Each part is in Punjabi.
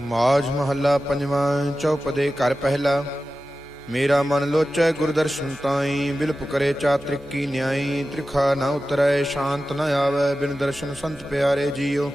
ਮਾਜ ਮਹੱਲਾ ਪੰਜਵਾਂ ਚੌਪਦੇ ਘਰ ਪਹਿਲਾ। ਮੇਰਾ ਮਨ ਲੋਚੈ ਗੁਰਦਰਸ਼ਨ ਤਾਈ ਬਿਲਪ ਕਰੇ ਚਾਤ੍ਰਿਕੀ ਨਿਆਈ, ਤ੍ਰਿਖਾ ਨਾ ਉਤਰੈ, ਸ਼ਾਂਤ ਨਾ ਆਵੈ, ਬਿਨ ਦਰਸ਼ਨ ਸੰਤ ਪਿਆਰੇ ਜੀਓ।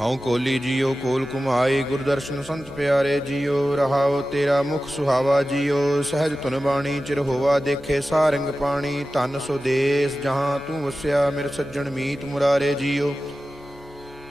ਹਉ ਕੋਲੀ ਜੀਓ, ਕੋਲ ਕੁਮਾਈ, ਗੁਰਦਰਸ਼ਨ ਸੰਤ ਪਿਆਰੇ ਜੀਓ। ਰਹਾਉ ਤੇਰਾ ਮੁਖ ਸੁਹਾਵਾ ਜੀਓ, ਸਹਿਜ ਤੁਨ ਬਾਣੀ, ਚਿਰ ਹੋਵਾ ਦੇਖੇ ਸਾਰੰਗ ਪਾਣੀ। ਧਨ ਸੋ ਦੇਸ ਜਹਾਂ ਤੂੰ ਵਸਿਆ, ਮੇਰੇ ਸੱਜਣ ਮੀਤ ਮੁਰਾਰੇ ਜੀਓ।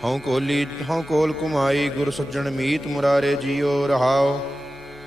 ਹਉ ਕੋਲੀ, ਹਉ ਕੋਲ ਕੁਮਾਈ, ਗੁਰ ਸੱਜਣ ਮੀਤ ਮੁਰਾਰੇ ਜੀਓ ਰਹਾਓ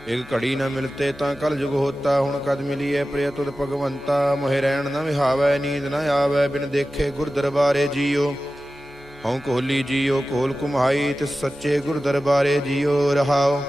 ਇਕ ਘੜੀ ਨਾ ਮਿਲਤੇ ਤਾਂ ਕਲ ਜੁਗ ਹੋਤਾ, ਹੁਣ ਕਦ ਮਿਲੀਏ ਪ੍ਰਿਯ ਤੁਧ ਭਗਵੰਤਾ? ਮੋਹਿ ਰਹਿਣ ਨਾ ਵਿਹਾਵੈ, ਨੀਂਦ ਨਾ ਆਵੈ, ਬਿਨ ਦੇਖੇ ਗੁਰ ਦਰਬਾਰੇ ਜੀਓ ਹਉ ਕੋਲੀ ਜੀਓ ਕੋਲ ਕੁਮਾਈ, ਤਿਸ ਸੱਚੇ ਗੁਰ ਦਰਬਾਰੇ ਜੀਓ ਰਹਾਉ।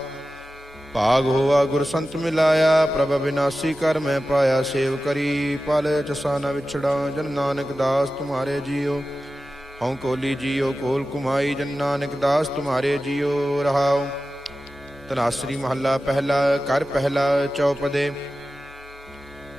ਭਾਗ ਹੋਵਾ ਗੁਰ ਸੰਤ ਮਿਲਾਇਆ, ਪ੍ਰਭ ਵਿਨਾਸੀ ਕਰ ਮੈਂ ਪਾਇਆ ਸੇਵ ਕਰੀ। ਪਲ ਚਸਾ ਨ ਵਿਛੜਾ ਜਨ ਨਾਨਕ ਦਾਸ ਤੁਮਾਰੇ ਜੀਓ ਹਉ ਕੋਲੀ ਜੀਓ, ਕੋਲ ਕੁਮਾਈ ਜਨ ਨਾਨਕ ਦਾਸ ਤੁਮਾਰੇ ਜੀਓ ਰਹਾਉ। ਤਨਾਸਰੀ ਮਹੱਲਾ ਪਹਿਲਾ ਕਰ ਪਹਿਲਾ ਚੌਪਦੇ।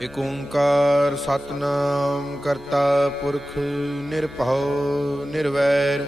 ਇਕ ਓੰਕਾਰ ਸਤਨਾਮ ਕਰਤਾ ਪੁਰਖ ਨਿਰਭਉ ਨਿਰਵੈਰ।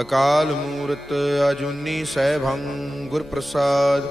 ਅਕਾਲ ਮੂਰਤ ਅਜੂਨੀ ਸੈਭੰ ਗੁਰ ਪ੍ਰਸਾਦ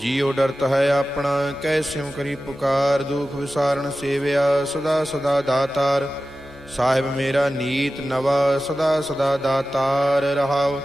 ਜੀਉ ਡਰਤ ਹੈ ਆਪਣਾ ਕੈਸਿਉ ਕਰੀ ਪੁਕਾਰ। ਦੁਖ ਵਿਸਾਰਣ ਸੇਵਿਆ ਸਦਾ ਸਦਾ ਦਾਤਾਰ। ਸਾਹਿਬ ਮੇਰਾ ਨੀਤ ਨਵਾ ਸਦਾ ਸਦਾ ਦਾਤਾਰ ਰਹਾਓ।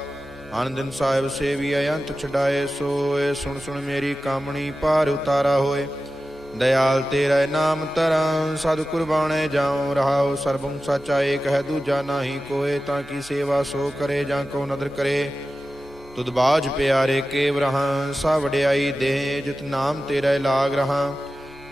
ਆਨੰਦਨ ਸਾਹਿਬ ਸੇਵੀ ਅਯੰਤ ਛਡਾਏ ਸੋਏ, ਸੁਣ ਸੁਣ ਮੇਰੀ ਕਾਮਣੀ ਪਾਰ ਉਤਾਰਾ ਹੋਏ। ਦਇਆਲ ਤੇਰਾ ਨਾਮ ਤਰਾਂ ਸਦ ਕੁਰਬਾਨੇ ਜਾਉ ਰਹਾਉ ਸਰਬੰ ਸਾਚਾ ਏਕ ਹੈ, ਦੂਜਾ ਨਾਹੀ ਕੋਏ, ਤਾਂ ਕੀ ਸੇਵਾ ਸੋ ਕਰੇ ਜਾਂ ਕੋ ਨਦਰ ਕਰੇ। ਤੁਧ ਬਾਜ ਪਿਆਰੇ ਕੇਵ ਰਹਾ ਸਾ ਵਡਿਆਈ ਦੇ, ਜਿਤ ਨਾਮ ਤੇਰਾ ਲਾਗ ਰਹਾ।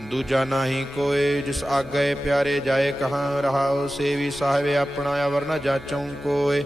ਦੂਜਾ ਨਾਹੀ ਕੋਏ, ਜਿਸ ਆਗੇ ਪਿਆਰੇ ਜਾਏ ਕਹਾਂ, ਰਹਾਉ ਸੇਵੀ ਸਾਹਿਬ ਆਪਣਾ ਅਵਰ ਨ ਜਾਚਉ ਕੋਏ।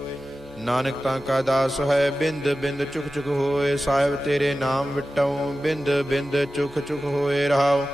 ਨਾਨਕ ਤਾਂ ਕਾ ਦਾਸ ਹੈ, ਬਿੰਦ ਬਿੰਦ ਚੁਕ ਚੁਕ ਹੋਏ। ਸਾਹਿਬ ਤੇਰੇ ਨਾਮ ਵਿਟਉ, ਬਿੰਦ ਬਿੰਦ ਚੁਕ ਚੁਕ ਹੋਏ, ਰਹਾਉ।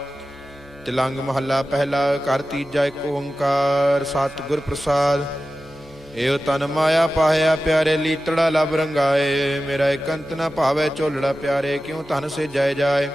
ਤਿਲੰਗ ਮਹੱਲਾ ਪਹਿਲਾ ਕਰ ਤੀਜਾ ਇੱਕ ਓੰਕਾਰ ਸਤਿਗੁਰ ਪ੍ਰਸਾਦ। ਏਉ ਤਨ ਮਾਇਆ ਪਾਇਆ ਪਿਆਰੇ, ਲੀਤੜਾ ਲਬ ਰੰਗਾਏ। ਮੇਰਾ ਇਕੰਤ ਨ ਭਾਵੇ, ਝੋਲੜਾ ਪਿਆਰੇ, ਕਿਉ ਧਨ ਸੇ ਜਾਏ ਜਾਏ।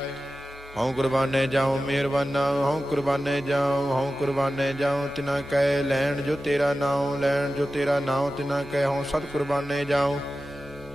ਹਉ ਕੁਰਬਾਨੇ ਜਾਉ, ਮਿਹਰਬਾਨਾ, ਹਉ ਕੁਰਬਾਨੇ ਜਾਉ, ਹਉ ਕੁਰਬਾਨੇ ਜਾਉ, ਤਿਨਾ ਕਹਿ, ਲੈਣ ਜੋ ਤੇਰਾ ਨਾਉ, ਲੈਣ ਜੋ ਤੇਰਾ ਨਾਉ, ਤਿਨਾ ਕਹਿ, ਹਉ ਸਤ ਕੁਰਬਾਨੇ ਜਾਉ।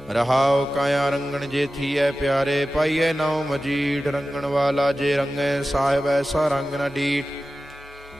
ਰਹਾਉ ਕਾਇਆ ਰੰਗਣ ਜੇ ਥੀਐ ਪਿਆਰੇ, ਪਾਈਐ ਨਾਉ ਮਜੀਠ, ਰੰਗਣ ਵਾਲਾ ਜੇ ਰੰਗੈ ਸਾਹਿਬ ਐਸਾ ਰੰਗ ਨਾ ਡੀਠ।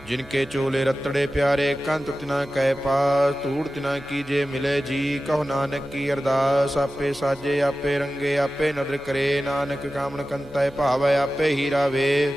ਜਿਨ ਕੇ ਚੋਲੇ ਰਤੜੇ ਪਿਆਰੇ ਕੰਤ ਤਿਨਾ ਕਹਿ ਪਾਸ, ਧੂੜ ਤਿਨਾ ਕੀ ਜੇ ਮਿਲੇ ਜੀ, ਕਹੋ ਨਾਨਕ ਕੀ ਅਰਦਾਸ, ਆਪੇ ਸਾਜੇ, ਆਪੇ ਰੰਗੇ, ਆਪੇ ਨਦਰ ਕਰੇ, ਨਾਨਕ ਕਾਮਣ ਕੰਤੈ ਭਾਵੈ, ਆਪੇ ਹੀ ਰਾਵੇ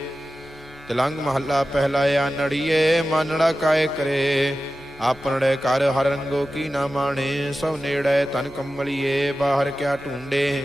ਤਿਲੰਗ ਮਹੱਲਾ ਪਹਿਲਾ ਆਨੜੀਏ ਮਾਨੜਾ ਕਾਇ ਕਰੇ। ਆਪਣੜੇ ਘਰ ਹਰ ਰੰਗੋ ਕੀ ਨਾ ਮਾਣੇ, ਸਭ ਨੇੜੇ ਤਨ ਕੰਮਲੀਏ ਬਾਹਰ ਕਿਆ ਢੂੰਡੇ।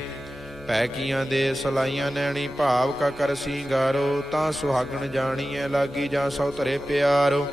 ਪੈ ਕੀਆਂ ਦੇ ਸਲਾਈਆਂ ਨੈਣੀ ਭਾਵ ਕਾ ਕਰ ਸਿੰਗਾਰੋ, ਤਾਂ ਸੁਹਾਗਣ ਜਾਣੀਐ ਲਾਗੀ ਜਾਂ ਸੋ ਧਰੇ ਪਿਆਰੋ।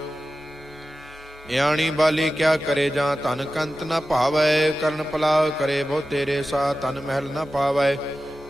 ਇਆਣੀ ਬਾਲੀ ਕਿਆ ਕਰੇ ਜਾਂ ਧਨ ਕੰਤ ਨਾ ਭਾਵੈ, ਕਰਨ ਪਲਾਵ ਕਰੇ ਬਹੁ ਤੇਰੇ ਸਾ ਧਨ ਮਹਿਲ ਨਾ ਪਾਵੈ।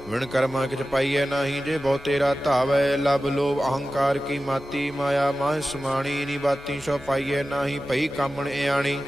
ਵਿਣ ਕਰਮਾ ਕਿਛ ਪਾਈਐ ਨਾਹੀ ਜੇ ਬਹੁ ਤੇਰਾ ਧਾਵੈ, ਲਬ ਲੋਭ ਅਹੰਕਾਰ ਕੀ ਮਾਤੀ ਮਾਇਆ ਮਾਹ ਸਮਾਣੀ, ਨੀ ਬਾਤੀ ਸੋ ਪਾਈਐ ਨਾਹੀ ਭਈ ਕਾਮਣ ਇਆਣੀ।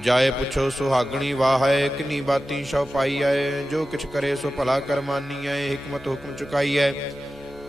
ਜਾਏ ਪੁੱਛੋ ਸੁਹਾਗਣੀ ਵਾਹੈ ਕਿਨੀ ਬਾਤੀ ਸੋ ਪਾਈਐ ਜੋ ਕਿਛ ਕਰੇ ਸੋ ਭਲਾ ਕਰਮਾਨੀਐ ਹਕਮਤ ਹੁਕਮ ਚੁਕਾਈ ਚੁਕਾਈਐ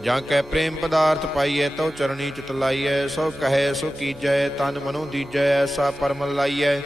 ਜਾਂ ਕੈ ਪ੍ਰੇਮ ਪਦਾਰਥ ਪਾਈਐ ਤਉ ਚਰਣੀ ਚਿਤ ਲਾਈਐ ਸੋ ਕਹੈ, ਸੋ ਕੀਜੈ, ਤਨ ਮਨੋ ਦੀਜੈ, ਐਸਾ ਪਰਮ ਲਾਈਐ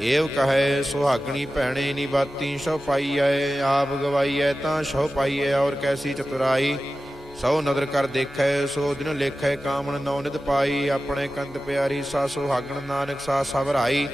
ਏਵ ਕਹੈ, ਸੁਹਾਗਣੀ ਭੈਣੇ, ਨੀ ਬਾਤੀ ਸੋ ਪਾਈਐ ਆਪ ਗਵਾਈਐ ਤਾਂ ਸੋ ਪਾਈਐ ਔਰ ਕੈਸੀ ਚਤੁਰਾਈ। ਸੋ ਨਦਰ ਕਰ ਦੇਖੈ, ਸੋ ਦਿਨ ਲੇਖੈ, ਕਾਮਣ ਨੌ ਨਿਦ ਪਾਈ, ਆਪਣੇ ਕੰਦ ਪਿਆਰੀ, ਸਾ ਸੁਹਾਗਣ ਨਾਨਕ, ਸਾ ਸਵਰਾਈ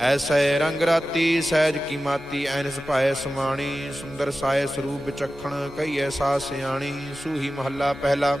ਐਸੈ ਰੰਗ ਰਾਤੀ ਸਹਿਜ ਕੀ ਮਾਤੀ, ਐਨਸ ਭਾਏ ਸਮਾਣੀ, ਸੁੰਦਰ ਸਾਏ ਸਰੂਪ ਵਿਚਖਣ ਕਈ ਐਸਾ ਸਿਆਣੀ, ਸੂਹੀ ਮਹੱਲਾ ਪਹਿਲਾ।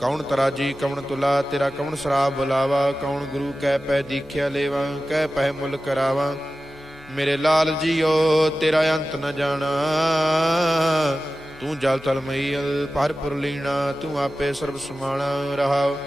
ਕੌਣ ਤਰਾਜੀ, ਕੌਣ ਤੁਲਾ, ਤੇਰਾ ਕੌਣ ਸਰਾਬ ਬੁਲਾਵਾ, ਕੌਣ ਗੁਰੂ ਕਹਿ ਪੈ ਦੀਖਿਆ ਲੇਵਾ, ਕਹਿ ਪੈ ਮੁੱਲ ਕਰਾਵਾ। ਮੇਰੇ ਲਾਲ ਜੀਓ, ਤੇਰਾ ਅੰਤ ਨ ਜਾਣਾ। ਤੂੰ ਜਲ ਤਲ ਮਈਲ, ਭਰਪੁਰ ਲੀਣਾ, ਤੂੰ ਆਪੇ ਸਰਬ ਸਮਾਣਾ ਰਹਾਓ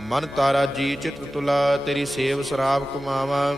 ਮਨ ਤਾਰਾ ਜੀ ਚਿਤ ਤੁਲਾ, ਤੇਰੀ ਸੇਵ ਸਰਾਬ ਕਮਾਵਾ।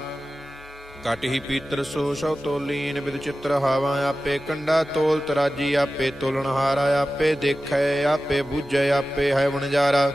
ਕਟ ਹੀ ਪੀਤਰ ਸੋ ਸੋ ਤੋਲੀਨ ਬਿਦ ਚਿਤਰ ਹਾਵਾ ਆਪੇ ਕੰਡਾ ਤੋਲ ਤਰਾਜੀ ਆਪੇ ਤੋਲਣ ਹਾਰਾ, ਆਪੇ ਦੇਖੈ, ਆਪੇ ਬੁੱਝੈ, ਆਪੇ ਹੈ ਵਣਜਾਰਾ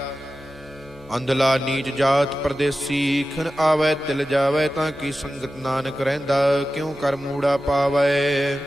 ਅੰਧਲਾ ਨੀਚ ਜਾਤ ਪਰਦੇਸੀ, ਖਨ ਆਵੈ ਤਿਲ ਜਾਵੈ, ਤਾਂ ਕੀ ਸੰਗਤ ਨਾਨਕ ਰਹਿੰਦਾ, ਕਿਉ ਕਰ ਮੂੜਾ ਪਾਵੈ?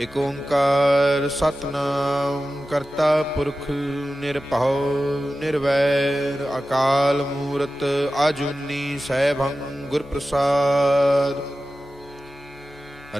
ਇਕ ਓੰਕਾਰ ਸਤਨਾਮ, ਕਰਤਾ ਪੁਰਖ ਨਿਰਭਉ, ਨਿਰਵੈਰ, ਅਕਾਲ ਮੂਰਤ ਆਜੂਨੀ ਸੈਭੰ ਗੁਰ ਪ੍ਰਸਾਦ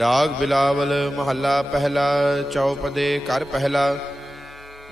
ਰਾਗ ਬਿਲਾਵਲ ਮਹੱਲਾ ਪਹਿਲਾ, ਚੌਪਦੇ ਘਰ ਪਹਿਲਾ।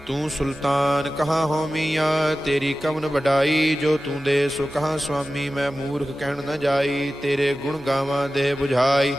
ਤੂੰ ਸੁਲਤਾਨ ਕਹਾਂ ਹੋਮੀਆਂ ਤੇਰੀ ਕਵਨ ਵਡਾਈ, ਜੋ ਤੂੰ ਦੇ ਸੋ ਕਹਾਂ ਸੁਆਮੀ, ਮੈਂ ਮੂਰਖ ਕਹਿਣ ਨਾ ਜਾਈ, ਤੇਰੇ ਗੁਣ ਗਾਵਾਂ ਦੇ 부ਝਾਈ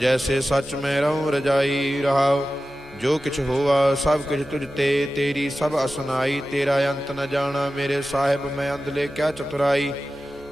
ਜੈਸੇ ਸੱਚ ਮੈਂ ਰਹੂੰ ਰਜਾਈ ਰਹਾਉ, ਜੋ ਕਿਛ ਹੋਵਾ ਸਭ ਕਿਛ ਤੁਝ ਤੇ, ਤੇਰੀ ਸਭ ਅਸਨਾਈ, ਤੇਰਾ ਅੰਤ ਨ ਜਾਣਾ ਮੇਰੇ ਸਾਹਿਬ ਮੈਂ ਅੰਦਲੇ ਕਿਆ ਚਤੁਰਾਈ।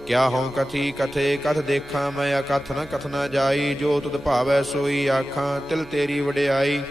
ਕਿਆ ਹਉ ਕਥੀ ਕਥੇ, ਕਥ ਦੇਖਾਂ ਮੈਂ ਅਕਥ ਨ ਕਥਨਾ ਜਾਈ, ਜੋ ਤੁਧ ਭਾਵੈ ਸੋਈ ਆਖਾਂ, ਤਿਲ ਤੇਰੀ ਵਡਿਆਈ।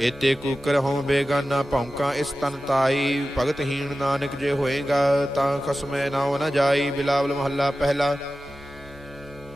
ਏਤੇ ਕੂਕਰ ਹਉ ਬੇਗਾਨਾ ਭੌਂਕਾ ਇਸ ਤਨ ਤਾਈ, ਭਗਤਹੀਣ ਨਾਨਕ ਜੇ ਹੋਏਗਾ ਤਾਂ ਖਸਮੈ ਨਾਉ ਨ ਜਾਈ, ਬਿਲਾਵਲ ਮਹੱਲਾ ਪਹਿਲਾ।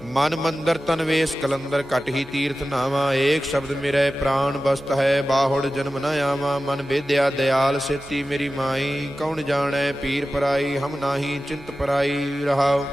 ਮਨ ਮੰਦਰ ਤਨ ਵੇਸ ਕਲੰਦਰ ਕਟ ਹੀ ਤੀਰਥ ਨਾਵਾ, ਏਕ ਸ਼ਬਦ ਮੇਰੇ ਪ੍ਰਾਣ ਬਸਤ ਹੈ, ਬਾਹੁੜ ਜਨਮ ਨ ਆਵਾ, ਮਨ ਬੇਦਿਆ ਦਿਆਲ ਸੇਤੀ ਮੇਰੀ ਮਾਈ, ਕੌਣ ਜਾਣੈ ਪੀਰ ਪਰਾਈ, ਹਮ ਨਾਹੀ ਚਿੰਤ ਪਰਾਈ ਰਹਾਉ।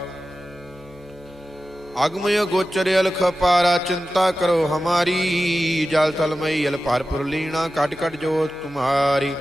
ਅਗਮਯ ਗੋਚਰ ਅਲਖ ਪਾਰਾ, ਚਿੰਤਾ ਕਰੋ ਹਮਾਰੀ, ਜਲ ਤਲ ਮਈ ਅਲ ਭਰਪੁਰ ਲੀਣਾ ਕਟ ਕਟ ਜੋ ਤੁਮਾਰੀ।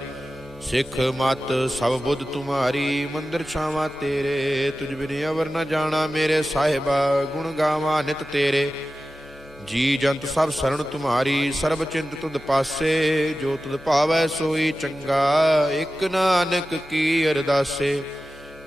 ਸਿੱਖ ਮਤ ਸਭ ਬੁੱਧ ਤੁਮਾਰੀ, ਮੰਦਰ ਛਾਵਾਂ ਤੇਰੇ। ਤੁਝ ਬਿਨ ਅਵਰ ਨ ਜਾਣਾ ਮੇਰੇ ਸਾਹਿਬਾ, ਗੁਣ ਗਾਵਾਂ ਨਿਤ ਤੇਰੇ। ਜੀ ਜੰਤ ਸਭ ਸਰਣ ਤੁਮਾਰੀ, ਸਰਬ ਚਿੰਤ ਤੁਧ ਪਾਸੇ। ਜੋ ਤੁਧ ਭਾਵੈ ਸੋਈ ਚੰਗਾ, ਇਕ ਨਾਨਕ ਕੀ ਅਰਦਾਸੇ।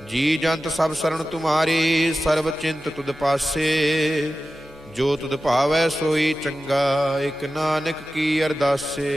ਜੀ ਜੰਤ ਸਭ ਸਰਣ ਤੁਮਾਰੀ, ਸਰਬ ਚਿੰਤ ਤੁਧ ਪਾਸੇ। ਜੋ ਤੁਧ ਭਾਵੈ ਸੋਈ ਚੰਗਾ, ਇਕ ਨਾਨਕ ਕੀ ਅਰਦਾਸੇ।